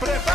Prepárate.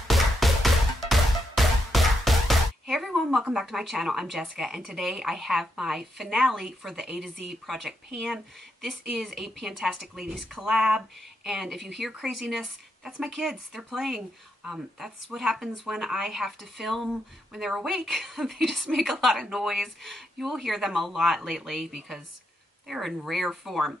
Welcome back to my channel. I'm Jessica and today I have my finale for the A to Z Project Pan. This is a Pantastic Ladies collab and if you hear craziness, that's my kids. They're playing. Um, that's what happens when I have to film when they're awake. they just make a lot of noise. You will hear them a lot lately because they're in rare form.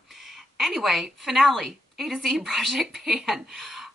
Anyway, finale, A to Z Project Pan.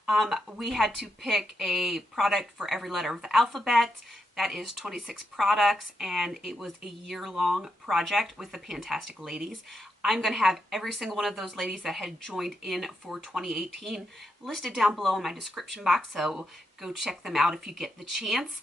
Um, we had to pick a product for every letter of the alphabet. That is 26 products, and it was a year-long project with the Pantastic Ladies. I'm going to have every single one of those ladies that had joined in for 2018 listed down below in my description box, so go check them out if you get the chance.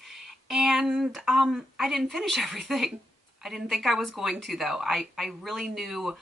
And um, I didn't finish everything. I didn't think I was going to, though. I, I really knew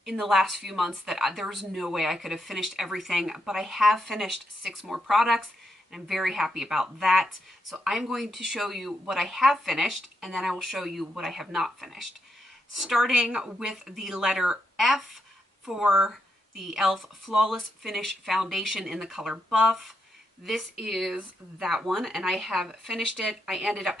in the last few months that I, there was no way I could have finished everything, but I have finished six more products I'm very happy about that. So I'm going to show you what I have finished and then I will show you what I have not finished. Starting with the letter F for the e.l.f. Flawless Finish Foundation in the color Buff. This is that one and I have finished it. I ended up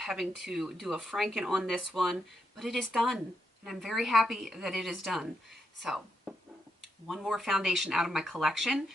having to do a Franken on this one, but it is done and I'm very happy that it is done. So one more foundation out of my collection.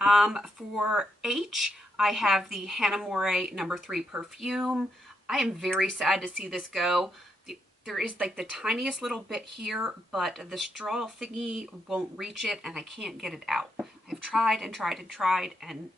Um, for H, I have the Hanae Mori number three perfume. I am very sad to see this go. The, there is like the tiniest little bit here, but the straw thingy won't reach it and I can't get it out. I've tried and tried and tried and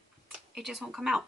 it just won't come out.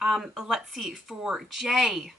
Um, let's see, for Jay,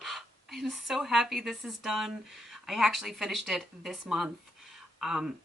I'm so happy this is done. I actually finished it this month. Um,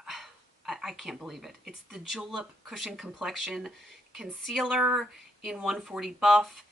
I, I can't believe it. It's the Julep Cushion Complexion Concealer in 140 Buff.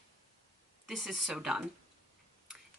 This is so done.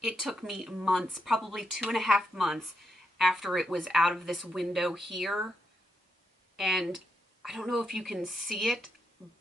It took me months, probably two and a half months after it was out of this window here. And I don't know if you can see it,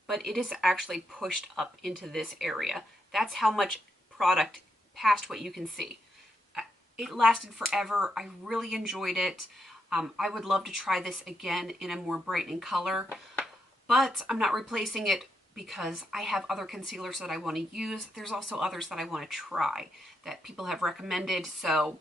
but it is actually pushed up into this area. That's how much product past what you can see. Uh, It lasted forever. I really enjoyed it. Um, I would love to try this again in a more brightening color, but I'm not replacing it because I have other concealers that I want to use. There's also others that I want to try that people have recommended. So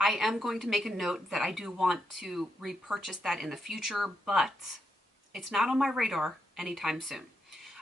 I am going to make a note that I do want to repurchase that in the future, but it's not on my radar anytime soon.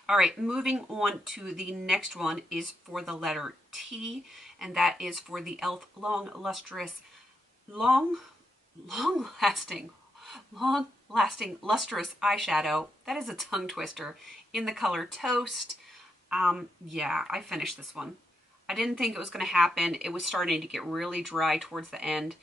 All right, moving on to the next one is for the letter T, and that is for the e.l.f. Long Lustrous, Long, Long Lasting, Long Lasting Lustrous Eyeshadow. That is a tongue twister in the color Toast. Um, yeah, I finished this one. I didn't think it was going to happen. It was starting to get really dry towards the end,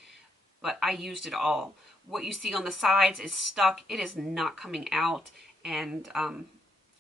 but I used it all. What you see on the sides is stuck. It is not coming out, and um,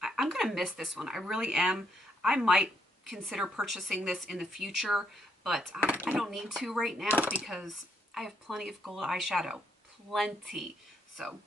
I, I'm going to miss this one. I really am. I might consider purchasing this in the future, but I, I don't need to right now because I have plenty of gold eyeshadow. Plenty. So,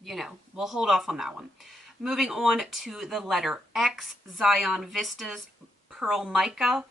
you know, we'll hold off on that one. Moving on to the letter X, Xion Vistas Pearl Mica.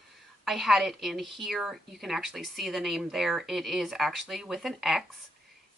I had it in here. You can actually see the name there. It is actually with an X.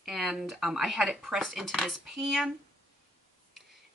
And um, I had it pressed into this pan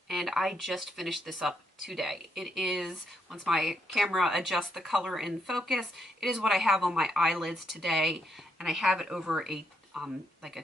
and I just finished this up today. It is, once my camera adjusts the color in focus, it is what I have on my eyelids today, and I have it over a, um, like a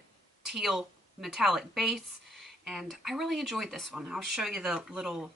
teal metallic base, and I really enjoyed this one. I'll show you the little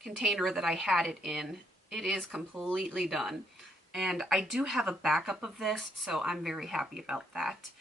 container that I had it in. It is completely done, and I do have a backup of this, so I'm very happy about that.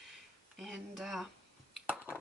And uh,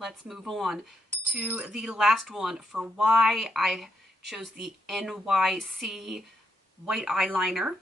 let's move on to the last one for why I chose the NYC white eyeliner.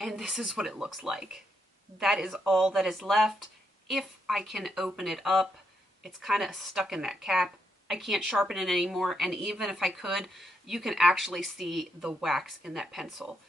And this is what it looks like. That is all that is left. If I can open it up, it's kind of stuck in that cap. I can't sharpen it anymore. And even if I could, you can actually see the wax in that pencil.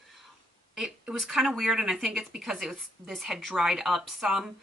It, it was kind of weird. And I think it's because it was this had dried up some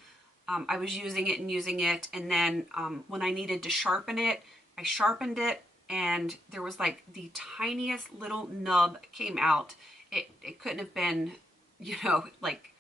um, I was using it and using it. And then um, when I needed to sharpen it, I sharpened it and there was like the tiniest little nub came out. It, it couldn't have been, you know, like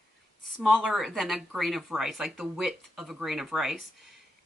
smaller than a grain of rice, like the width of a grain of rice.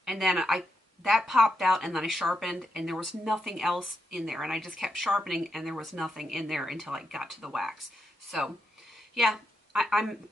And then I that popped out and then I sharpened and there was nothing else in there. And I just kept sharpening and there was nothing in there until I got to the wax. So yeah, I, I'm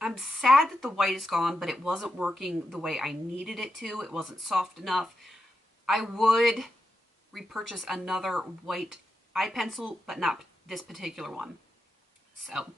I'm sad that the white is gone, but it wasn't working the way I needed it to. It wasn't soft enough. I would repurchase another white eye pencil, but not this particular one. So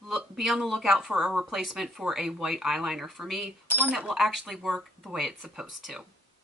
look, be on the lookout for a replacement for a white eyeliner for me, one that will actually work the way it's supposed to,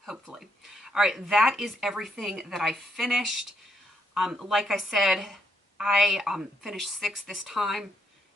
hopefully. All right, that is everything that I finished. Um, like I said, I um, finished six this time,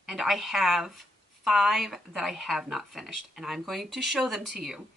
and I have five that I have not finished, and I'm going to show them to you.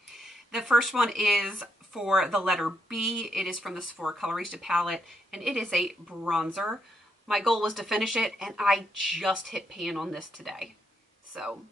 The first one is for the letter B. It is from the Sephora Colorista palette, and it is a bronzer. My goal was to finish it, and I just hit pan on this today. So,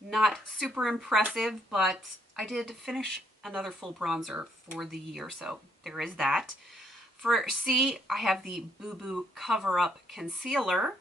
not super impressive, but I did finish another full bronzer for the year, so there is that. For C, I have the Boo Boo Cover Up Concealer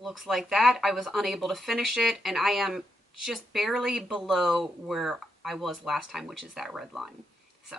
looks like that. I was unable to finish it and I am just barely below where I was last time, which is that red line. So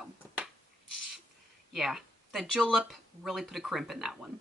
yeah, the julep really put a crimp in that one.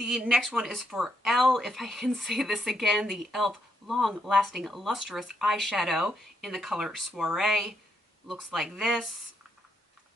The next one is for L, if I can say this again, the e.l.f. Long Lasting Lustrous Eyeshadow in the color Soiree. Looks like this.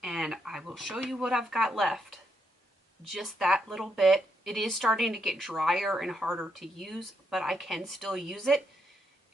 And I will show you what I've got left. Just that little bit. It is starting to get drier and harder to use, but I can still use it.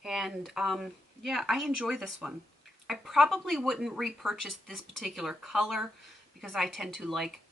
And um, yeah, I enjoy this one. I probably wouldn't repurchase this particular color because I tend to like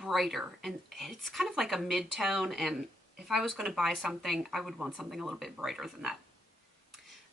brighter. And it's kind of like a mid-tone, and if I was going to buy something, I would want something a little bit brighter than that.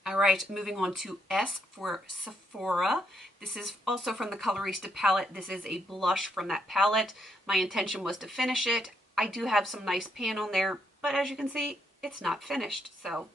All right, moving on to S for Sephora. This is also from the Colorista palette. This is a blush from that palette. My intention was to finish it. I do have some nice pan on there, but as you can see, it's not finished. So,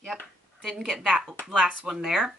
yep, didn't get that last one there.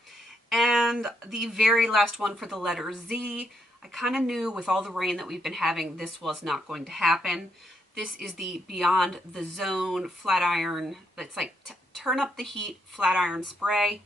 And the very last one for the letter Z, I kind of knew with all the rain that we've been having, this was not going to happen. This is the Beyond the Zone flat iron. It's like turn up the heat flat iron spray.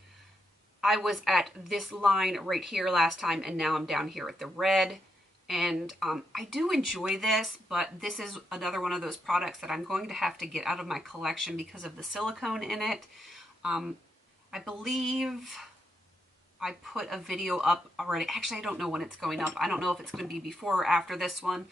I was at this line right here last time, and now I'm down here at the red. And um, I do enjoy this, but this is another one of those products that I'm going to have to get out of my collection because of the silicone in it. Um, I believe I put a video up already. Actually, I don't know when it's going up. I don't know if it's going to be before or after this one.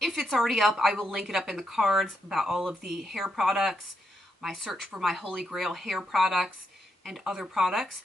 If it's already up, I will link it up in the cards about all of the hair products, my search for my Holy Grail hair products, and other products.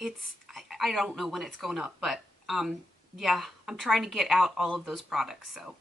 It's, I, don't know when it's going up, but um, yeah, I'm trying to get out all of those products. So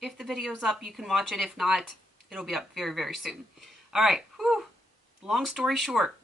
if the video's up, you can watch it. If not, it'll be up very, very soon. All right, whew. long story short,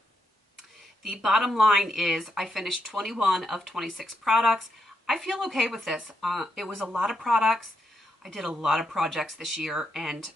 the bottom line is I finished 21 of 26 products. I feel okay with this. Uh, it was a lot of products. I did a lot of projects this year and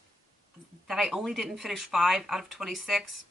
that I only didn't finish five out of 26,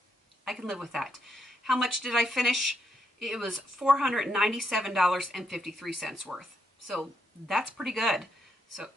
I can live with that. How much did I finish? It was $497.53 worth. So that's pretty good. So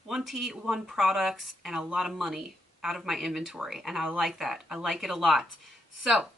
21 products and a lot of money out of my inventory. And I like that. I like it a lot. So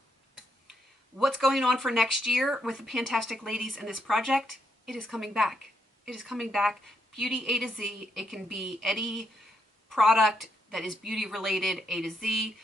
what's going on for next year with the Pantastic Ladies in this project? It is coming back. It is coming back. Beauty A to Z. It can be any product that is beauty related A to Z.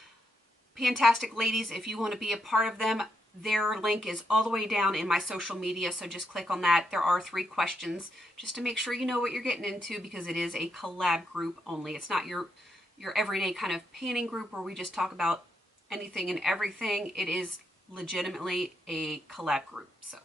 Pantastic Ladies, if you want to be a part of them, their link is all the way down in my social media, so just click on that. There are three questions just to make sure you know what you're getting into because it is a collab group only. It's not your your everyday kind of panning group where we just talk about anything and everything. It is legitimately a collab group. So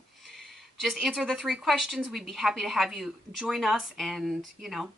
just answer the three questions. We'd be happy to have you join us and, you know,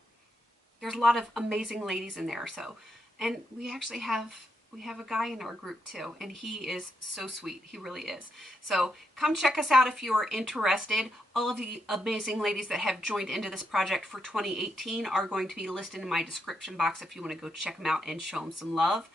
there's a lot of amazing ladies in there. So, and we actually have we have a guy in our group too, and he is so sweet. He really is. So come check us out if you are interested. All of the amazing ladies that have joined into this project for 2018 are going to be listed in my description box if you want to go check them out and show them some love.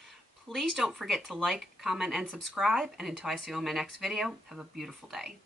Please don't forget to like, comment, and subscribe. And until I see you on my next video, have a beautiful day.